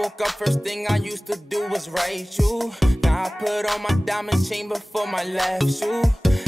Woke up, first thing I used to do was write you. Now I put on my diamond chain before my left shoe.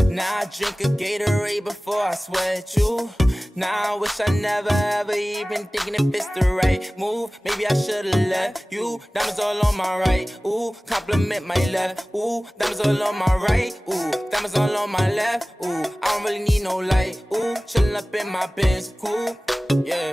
Now I drink a Gatorade before I sweat you. Now I wish I never ever even thinking if it's the right move. Maybe I should've left you. Diamonds all on my right. Ooh, compliment my left. Ooh, diamonds all on my right. Ooh, diamonds all on my left. Ooh, I don't really need no light. Ooh, chillin' up in my Benz. Cool, yeah.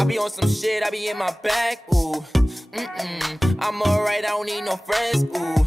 I be on some shit, I be in my bag, ooh. Mm-mm. I'm alright, I don't need no friends, ooh.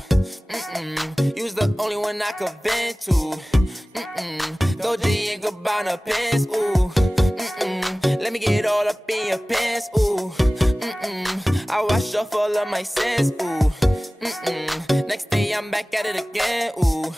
Mm-mm. You's the only one I could vent to. Mm-mm. Go G and go buy no pants, ooh. Mm-mm. Let me get all up in your pants, ooh. Mm-mm. I wash off all of my sins, ooh. Mm-mm. Next day I'm back at it again, ooh.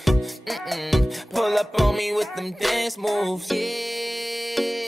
Mm-mm. Pull up on me with them dance moves, yeah.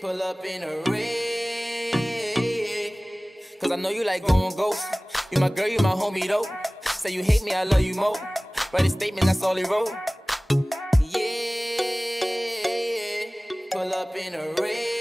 Pull up in a Wraith. Cause I know you like going ghost. You my girl, you my homie though. Say you hate me, I love you more. Write a statement, that's all he wrote. Yeah. Pull up in a Wraith.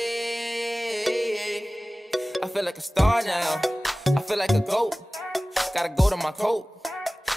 I feel like a star now. I feel like a goat. Gotta go to my coat.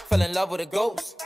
Fell in love with a ghost.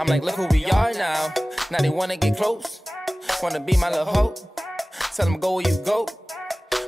I'm like, look who we are now. Now they wanna get close. Wanna be my little hoe. Tell them go where you go.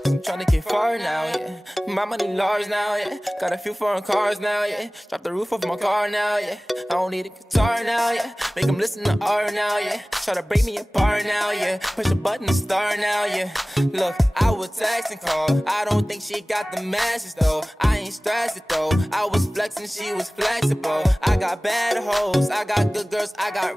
I'm trying to get far now, yeah. My money large now, yeah. Got a few foreign cars now, yeah. Drop the roof off my car now, yeah. I don't need a guitar now, yeah. Make them listen to R now, yeah. Try to break me apart now, yeah. Push a button to start now, yeah. Look, I would text and call. I don't think she got the message though. I ain't stressed it though. I was flexing, she was flexible. I got bad hoes, I got good girls, I got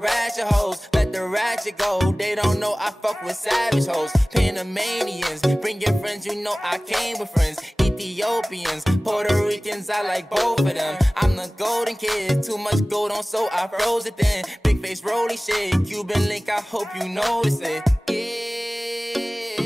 ratchet hoes. Let the ratchet go. They don't know I fuck with savage hoes. Panamanians, bring your friends, you know I came with friends. Ethiopians, Puerto Ricans, I like both of them. I'm the golden kid, too much gold on, so I froze it then. Big face, rolly shit, Cuban link, I hope you notice it. Yeah,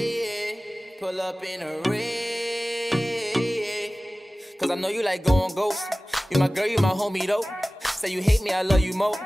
pull up in a Wraith. Cause I know you like going ghost. You my girl, you my homie though. Say you hate me, I love you more.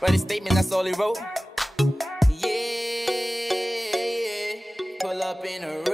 Write a statement, that's all he wrote. Yeah, pull up in a Wraith.